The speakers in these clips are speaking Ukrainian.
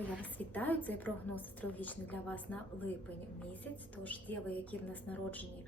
Діви, вас вітаю. Цей прогноз астрологічний для вас на липень місяць. Тож діви, які в нас народжені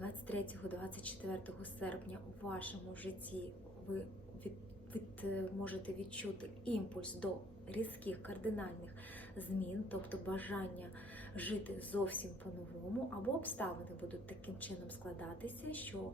23-24 серпня у вашому житті, ви від, від, е, можете відчути імпульс до різких кардинальних змін, тобто бажання жити зовсім по-новому, або обставини будуть таким чином складатися, що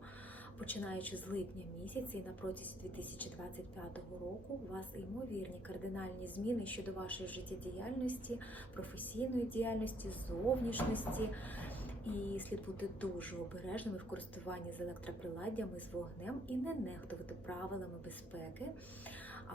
починаючи з липня місяця і на протязі 2025 року у вас ймовірні кардинальні зміни щодо вашої життєдіяльності, професійної діяльності, зовнішності. І слід бути дуже обережними в користуванні з електроприладдями, з вогнем і не нехтувати правилами безпеки, а,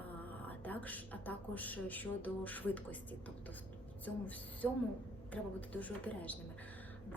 також, а також щодо швидкості. Тобто в цьому всьому треба бути дуже обережними.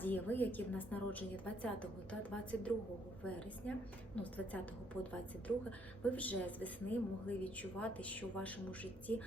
Діви, які в нас народжені 20 та 22 вересня, ну з 20 по 22, ви вже з весни могли відчувати, що в вашому житті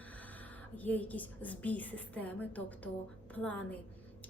є якийсь збій системи, тобто плани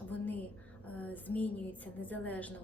вони е, змінюються незалежно,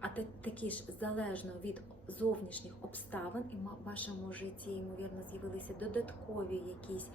а та- такі ж залежно від зовнішніх обставин, і в вашому житті, ймовірно, з'явилися додаткові якісь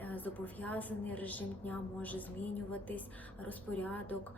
е, зобов'язаний режим дня може змінюватись, розпорядок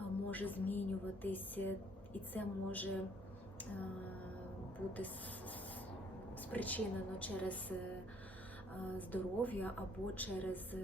може змінюватись, е, і це може е, бути спричинено через е, здоров'я або через,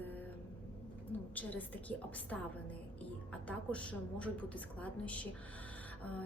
ну, через такі обставини, і, а також можуть бути складнощі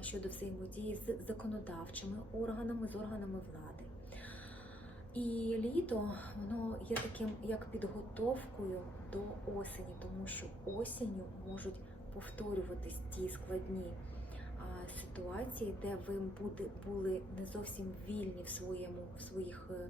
щодо взаємодії з законодавчими органами, з органами влади. І літо воно є таким як підготовкою до осені, тому що осінню можуть повторюватись ті складні ситуації, де ви були не зовсім вільні в своєму в своїх е,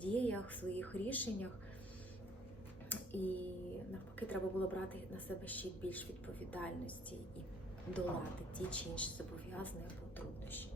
діях, в своїх рішеннях. І навпаки, треба було брати на себе ще більш відповідальності і долати ті чи інші зобов'язання або труднощі.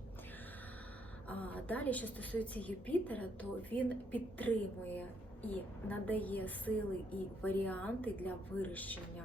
Далі, що стосується Юпітера, то він підтримує і надає сили і варіанти для вирішення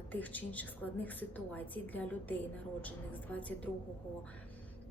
тих чи інших складних ситуацій для людей, народжених з 22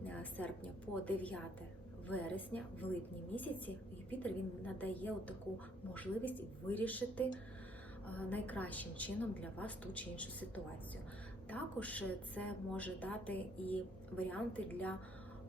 е, серпня по 9 вересня, в липні місяці. Юпітер він надає таку можливість вирішити е, найкращим чином для вас ту чи іншу ситуацію. Також е, це може дати і варіанти для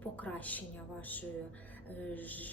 покращення вашої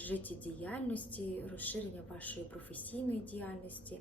життєдіяльності, розширення вашої професійної діяльності.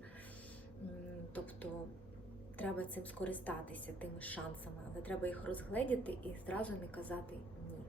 Тобто треба цим скористатися тими шансами, але треба їх розгледіти і зразу не казати ні.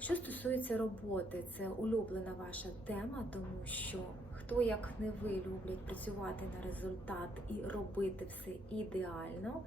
Що стосується роботи, це улюблена ваша тема, тому що хто як не ви люблять працювати на результат і робити все ідеально.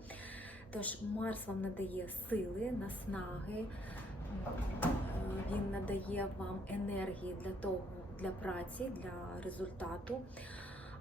Тож Марс вам надає сили, наснаги, він надає вам енергії для того, для праці, для результату,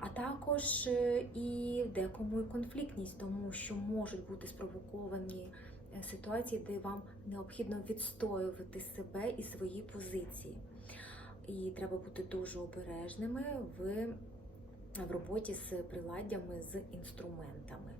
а також е, і декому і конфліктність, тому що можуть бути спровоковані е, ситуації, де вам необхідно відстоювати себе і свої позиції. І треба бути дуже обережними в, в роботі з приладдями, з інструментами.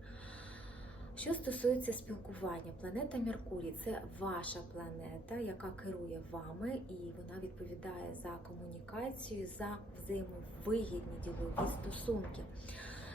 Що стосується спілкування, планета Меркурій це ваша планета, яка керує вами, і вона відповідає за комунікацію, за взаємовигідні ділові стосунки.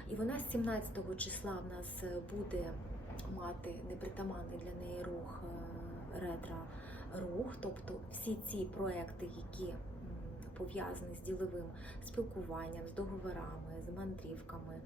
І вона з 17 числа в нас буде мати непритаманний для неї рух е, ретро рух, тобто всі ці проекти, які пов'язані з діловим спілкуванням, з договорами, з мандрівками,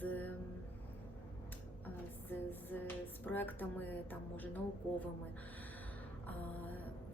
з з, з, з проектами там, може, науковими,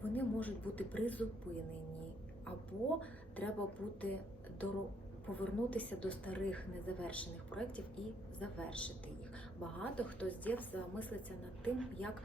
вони можуть бути призупинені, або треба бути доро- повернутися до старих незавершених проєктів і завершити їх. Багато хто з дів замислиться над тим, як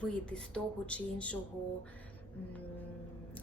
вийти з того чи іншого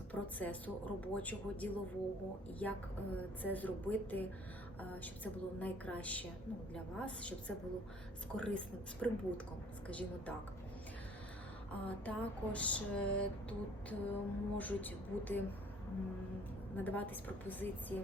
процесу робочого, ділового, як е, це зробити, щоб це було найкраще ну, для вас, щоб це було з корисним, з прибутком, скажімо так. А також е, тут е, можуть бути надаватись пропозиції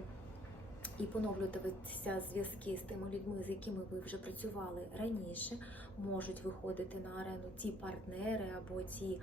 і поновлюватися зв'язки з тими людьми, з якими ви вже працювали раніше, можуть виходити на арену ті партнери або ті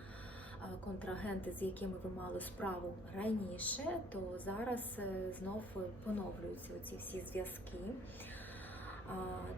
контрагенти, з якими ви мали справу раніше, то зараз е, знов поновлюються ці всі зв'язки.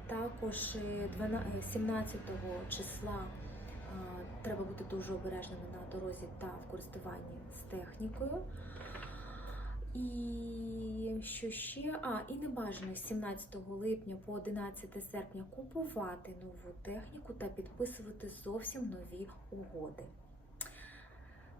Також е, двана- е, 17 числа треба бути дуже обережними на дорозі та в користуванні з технікою. І що ще? А, і не бажано з 17 липня по 11 серпня купувати нову техніку та підписувати зовсім нові угоди.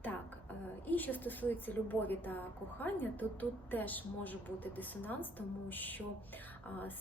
Так, е, і що стосується любові та кохання, то тут теж може бути дисонанс, тому що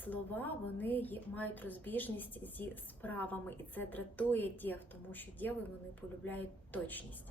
слова вони мають розбіжність зі справами, і це дратує дів, тому що діви вони полюбляють точність.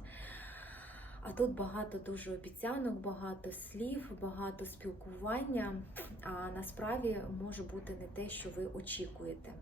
А тут багато дуже обіцянок, багато слів, багато спілкування, а насправді може бути не те, що ви очікуєте.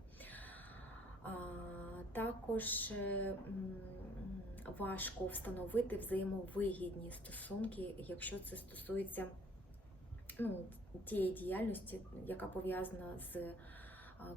А, також е, важко встановити взаємовигідні стосунки, якщо це стосується ну, тієї діяльності, яка пов'язана з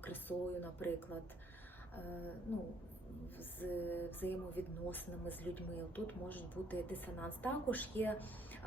красою, наприклад, е, ну, з взаємовідносинами з людьми. Тут може бути дисонанс. Також є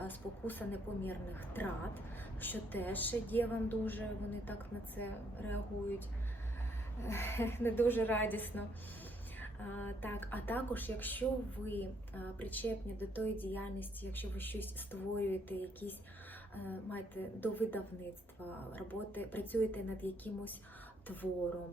е, спокуса непомірних трат, що теж дівам дуже вони так на це реагують е, не дуже радісно. Так, а також, якщо ви причепні до тої діяльності, якщо ви щось створюєте, якісь е, маєте до видавництва, роботи, працюєте над якимось твором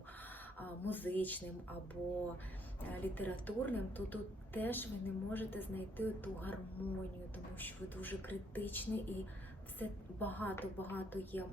музичним або е, літературним, то тут теж ви не можете знайти ту гармонію, тому що ви дуже критичні і все багато-багато є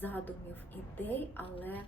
задумів, ідей, але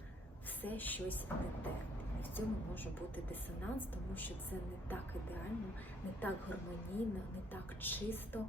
все щось не те. І в цьому може бути дисонанс, тому що це не так ідеально, не так гармонійно, не так чисто,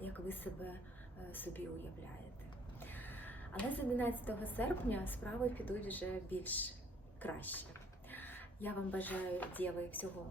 як ви себе е, собі уявляєте. Але з 11 серпня справи підуть вже більш краще. Я вам бажаю діви всього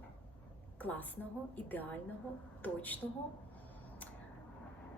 класного, ідеального, точного,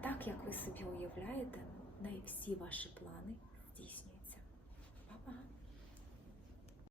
так як ви собі уявляєте, на всі ваші плани здійснюються. Па-па!